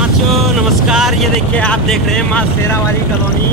साथियों, नमस्कार। ये देखिए, आप देख रहे हैं माँ शेरा वाली कॉलोनी।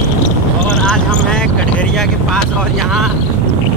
और आज हम हैं कटघरिया के पास और यहाँ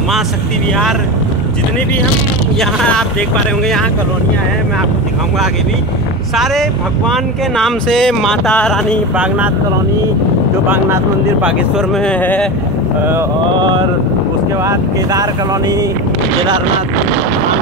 माँ शक्ति विहार। जितने भी हम यहाँ, आप देख पा रहे होंगे, यहाँ कॉलोनियाँ हैं। मैं आपको दिखाऊँगा आगे भी। सारे भगवान के नाम से माता, रानी, बागनाथ कॉलोनी, जो बागनाथ मंदिर बागेश्वर में है और उसके बाद केदार कॉलोनी, केदारनाथ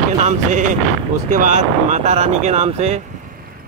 के नाम से, उसके बाद माता, रानी के नाम से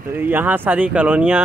तो यहाँ सारी कॉलोनियाँ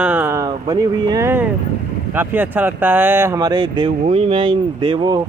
बनी हुई हैं। काफ़ी अच्छा लगता है हमारे देवभूमि में इन देवों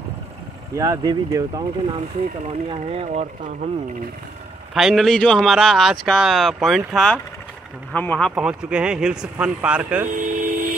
या देवी देवताओं के नाम से कॉलोनियाँ हैं और हम फाइनली जो हमारा आज का पॉइंट था, हम वहाँ पहुँच चुके हैं हिल्स फन पार्क।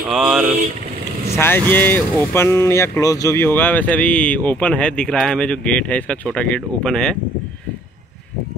और शायद ये ओपन या क्लोज जो भी होगा, वैसे अभी ओपन है, दिख रहा है हमें जो गेट है, इसका छोटा गेट ओपन है।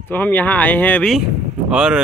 तो हम यहाँ आए हैं अभी और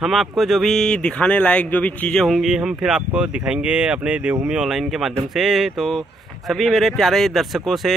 हम आपको जो भी दिखाने लायक जो भी चीज़ें होंगी, हम फिर आपको दिखाएँगे अपने देवभूमि ऑनलाइन के माध्यम से। तो सभी मेरे प्यारे दर्शकों से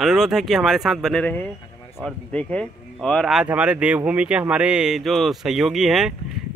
अनुरोध है कि हमारे साथ बने रहें और देखें। और आज हमारे देवभूमि के हमारे जो सहयोगी हैं,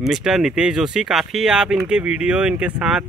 मिस्टर नितेश जोशी, काफ़ी आप इनके वीडियो, इनके साथ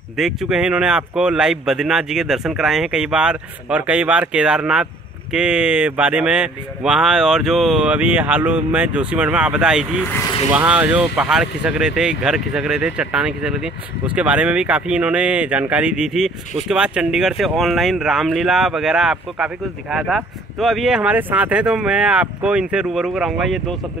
देख चुके हैं। इन्होंने आपको लाइव बद्रीनाथ जी के दर्शन कराए हैं कई बार और कई बार केदारनाथ के बारे में वहाँ और जो अभी हाल में जोशीमठ में आपदा आई थी, वहाँ जो पहाड़ खिसक रहे थे, घर खिसक रहे थे, चट्टानें खिसक रही थी, उसके बारे में भी काफ़ी इन्होंने जानकारी दी थी। उसके बाद चंडीगढ़ से ऑनलाइन रामलीला वगैरह आपको काफ़ी कुछ दिखाया था। तो अभी ये हमारे साथ हैं तो मैं आपको इनसे रूबरू कराऊँगा, ये दो शब्द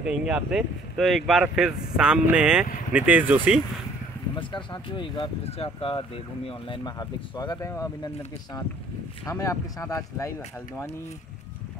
कहेंगे आपसे। तो एक बार फिर सामने हैं नितेश जोशी। नमस्कार साथियों एक बार फिर से आपका देवभूमि ऑनलाइन में हार्दिक स्वागत है और अभिनंदन के साथ हाँ मैं आपके साथ आज लाइव हल्द्वानी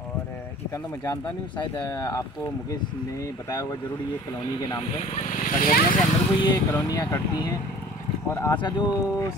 और इतना तो मैं जानता नहीं हूँ शायद आपको मुकेश ने बताया होगा ज़रूर ये कॉलोनी के नाम पे। कटगरिया के अंदर को ये कॉलोनियाँ कटती हैं और आज का जो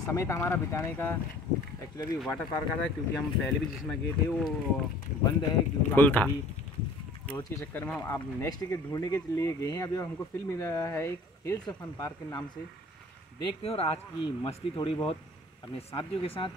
समय था हमारा बिताने का एक्चुअली अभी वाटर पार्क का था क्योंकि हम पहले भी जिसमें गए थे वो बंद है क्योंकि रोज के चक्कर में हम आप नेक्स्ट के ढूँढने के लिए गए हैं। अभी हमको फ़िल्म मिल रहा है एक हिल्स फन पार्क के नाम से। देखते हैं और आज की मस्ती थोड़ी बहुत अपने साथियों के साथ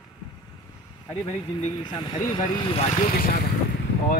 हरी भरी ज़िंदगी के साथ हरी भरी वादियों के साथ और,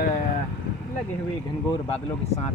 लगे हुए घनघोर बादलों के साथ।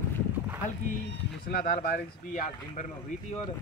हल्की मूसलाधार बारिश भी आज दिन भर में हुई थी और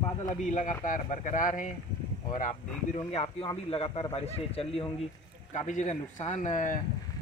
बादल अभी लगातार बरकरार हैं और आप देख भी होंगे, आपके वहाँ भी लगातार बारिशें चल रही होंगी। काफ़ी जगह नुकसान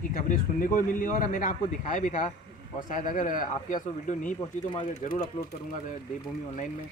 की खबरें सुनने को भी मिल रही और मैंने आपको दिखाया भी था और शायद अगर आपके पास वो वीडियो नहीं पहुँची तो मैं ज़रूर अपलोड करूँगा देवभूमि ऑनलाइन में।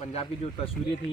पंजाब की जो तस्वीरें थी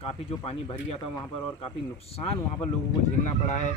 काफ़ी जो पानी भर गया था वहाँ पर और काफ़ी नुकसान वहाँ पर लोगों को झेलना पड़ा है।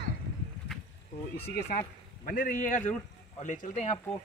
तो इसी के साथ बने रहिएगा ज़रूर और ले चलते हैं आपको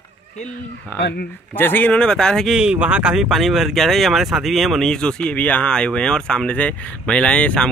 हाँ। जैसे कि इन्होंने बताया था कि वहाँ काफ़ी पानी भर गया था। ये हमारे साथी भी हैं मनीष जोशी ये भी यहाँ आए हुए हैं और सामने से महिलाएँ शाम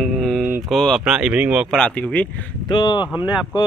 को अपना इवनिंग वॉक पर आती हुई तो हमने आपको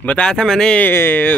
बताया था मैंने,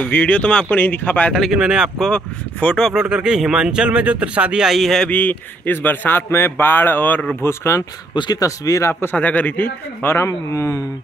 वीडियो तो मैं आपको नहीं दिखा पाया था, लेकिन मैंने आपको फ़ोटो अपलोड करके हिमाचल में जो त्रसादी आई है अभी, इस बरसात में बाढ़ और भूस्खलन, उसकी तस्वीर आपको साझा करी थी, और हम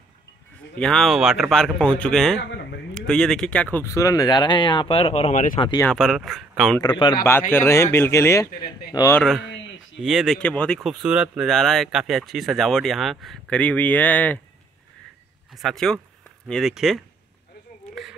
यहाँ वाटर पार्क पहुँच चुके हैं। तो ये देखिए क्या खूबसूरत नज़ारा है यहाँ पर, और हमारे साथी यहाँ पर काउंटर पर बात कर रहे हैं बिल के लिए, और ये देखिए बहुत ही खूबसूरत नज़ारा है, काफ़ी अच्छी सजावट यहाँ करी हुई है। साथियों, ये देखिए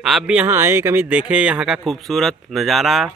आप भी यहाँ आए कभी देखें यहाँ का खूबसूरत नज़ारा?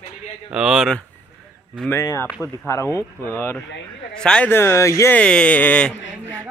और मैं आपको दिखा रहा हूँ और शायद ये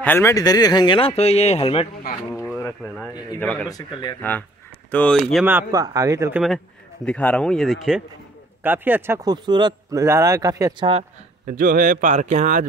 हेलमेट इधर ही रखेंगे ना? तो ये हेलमेट रख लेना जमा कर हाँ। तो ये मैं आपको आगे चल के मैं दिखा रहा हूँ ये देखिए। काफ़ी अच्छा खूबसूरत नज़ारा काफ़ी अच्छा जो है पार्क यहाँ आज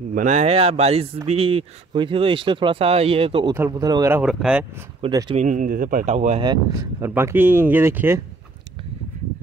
बनाया है यार बारिश भी हुई थी तो इसलिए थोड़ा सा ये तो उथल पुथल वगैरह हो रखा है, कोई डस्टबिन जैसे पलटा हुआ है। और बाकी ये देखिए,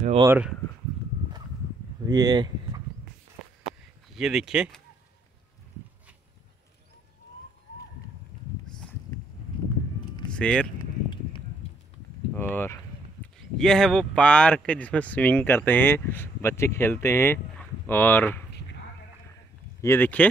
और ये ये देखिए। शेर, और ये है वो पार्क जिसमें स्विमिंग करते हैं, बच्चे खेलते हैं, और ये देखिए,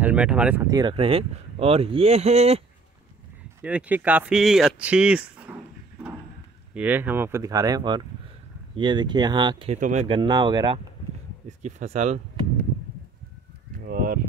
हेलमेट हमारे साथ ही रख रहे हैं। और ये हैं, ये देखिए काफ़ी अच्छी ये हम आपको दिखा रहे हैं। और ये देखिए यहाँ खेतों में गन्ना वगैरह, इसकी फ़सल और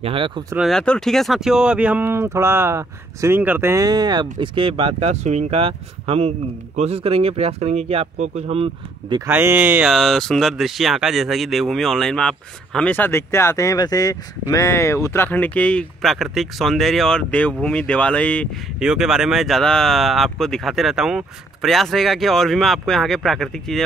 यहाँ का खूबसूरत नज़ारा। तो ठीक है साथियों, अभी हम थोड़ा स्विमिंग करते हैं। अब इसके बाद का स्विमिंग का हम कोशिश करेंगे, प्रयास करेंगे कि आपको कुछ हम दिखाएँ सुंदर दृश्य यहाँ का, जैसा कि देवभूमि ऑनलाइन में आप हमेशा देखते आते हैं। वैसे मैं उत्तराखंड के प्राकृतिक सौंदर्य और देवभूमि देवालयों के बारे में ज़्यादा आपको दिखाते रहता हूँ। प्रयास रहेगा कि और भी मैं आपको यहाँ के प्राकृतिक चीज़ें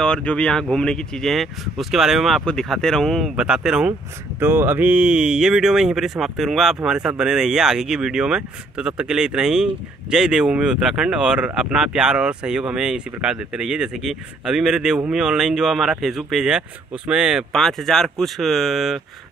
और जो भी यहाँ घूमने की चीज़ें हैं, उसके बारे में मैं आपको दिखाते रहूँ, बताते रहूँ। तो अभी ये वीडियो मैं यहीं पर ही समाप्त करूँगा। आप हमारे साथ बने रहिए आगे की वीडियो में। तो तब तक के लिए इतना ही। जय देवभूमि उत्तराखंड और अपना प्यार और सहयोग हमें इसी प्रकार देते रहिए। जैसे कि अभी मेरे देवभूमि ऑनलाइन जो हमारा फेसबुक पेज है, उसमें पाँच हज़ार कुछ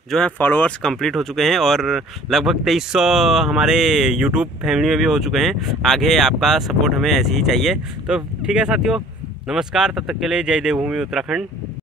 जो है फॉलोअर्स कंप्लीट हो चुके हैं और लगभग तेईस हमारे यूट्यूब फैमिली में भी हो चुके हैं। आगे आपका सपोर्ट हमें ऐसे ही चाहिए। तो ठीक है साथियों, नमस्कार, तब तक के लिए जय देवभूमि उत्तराखंड।